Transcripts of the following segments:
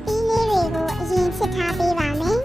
ရက်ပြီးလေးတွေကိုအရင်ချစ်ထားပေးပါမယ်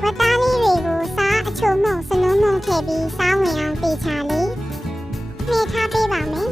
ဝတ်သားလေးတွေကိုစားအချုံမုံစနုံးမုံထည့်ပြီးစားဝင်အောင်တေချာလေးနှိထားပေးပါမယ်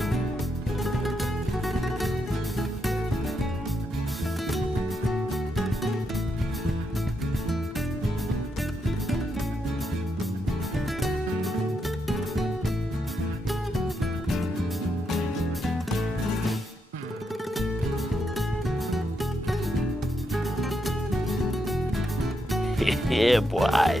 yeah, boy.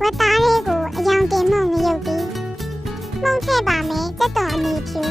ဝတ်သားလေးကိုအယော င်တင်မုံမရုပ်ပြီးမှုံထည့်ပါမယ်စက်တော်အနီဖြူ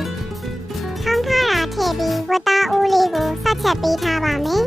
ထောင်းထားတာထည့်ပြီးဝတ်သားအိုးလေးကိုဆက်ချက်ပေးထားပါမယ်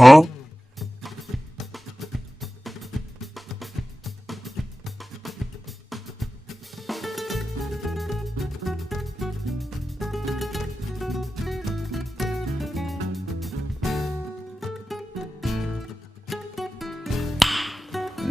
ခ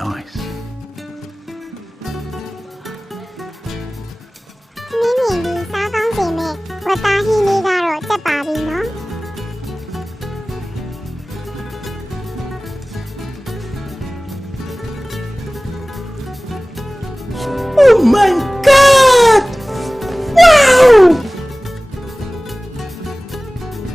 Nice. မင်းမြင်ပြီးစားကောင်းစေမဲ့ဝတ်သားဟင်းလေးကတော့စက်ပါပြီနော်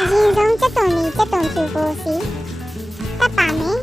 အရင်ဆုံးစက်တော်နီစက်တော်ဖြူကိုစီတက်ပါမယ်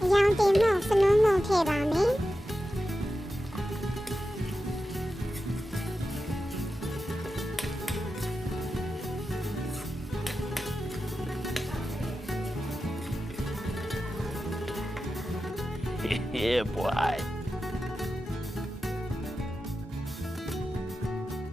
အယောင်တင်မုံစနုံးမုံထည့်ပါမယ် Yeah, boy.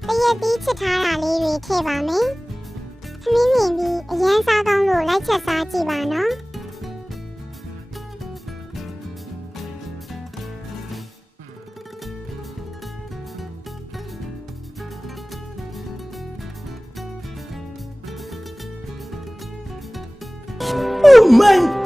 တရက်ပြီးချစ်ထားတာလေးတွေထည့်ပါမယ်ခမင်းမြင်ပြီးအရန်စားကောင်းလို့လိုက်ချက်စားကြည့်ပါနော် Oh my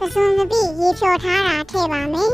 ပစုံမပြည့်ရေဖြော်ထားတာထည့်ပါမယ်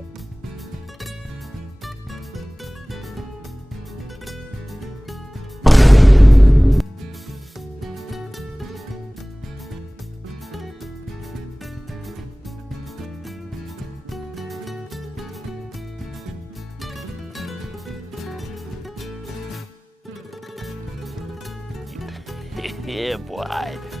Yeah, boy.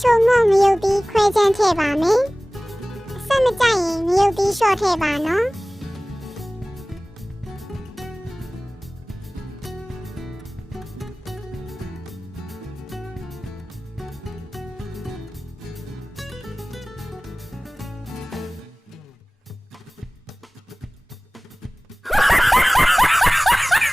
ချုံမမရုပ်ပြီးခွဲချမ်းထည့်ပါမယ်အဆက်မကြိုက်ရင်မရုပ်ပြီးရှော့ထည့်ပါနော်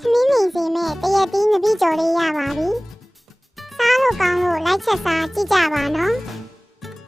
ခမင်းမြင်စီမဲ့တရက်ပြီးနပြကြော်လေးရပါပြီစားလို့ကောင်းလို့လိုက်ချက်စားကြည့်ကြပါနော်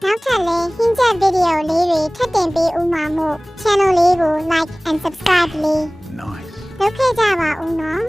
နောက်ထပ်လည်းဟင်းချက်ဗီဒီယိုလေးတွေထပ်တင်ပေးဦးမှာမို့ channel လေးကို like and subscribe လေး Nice. လုပ်ခဲ့ကြပါဦးနော်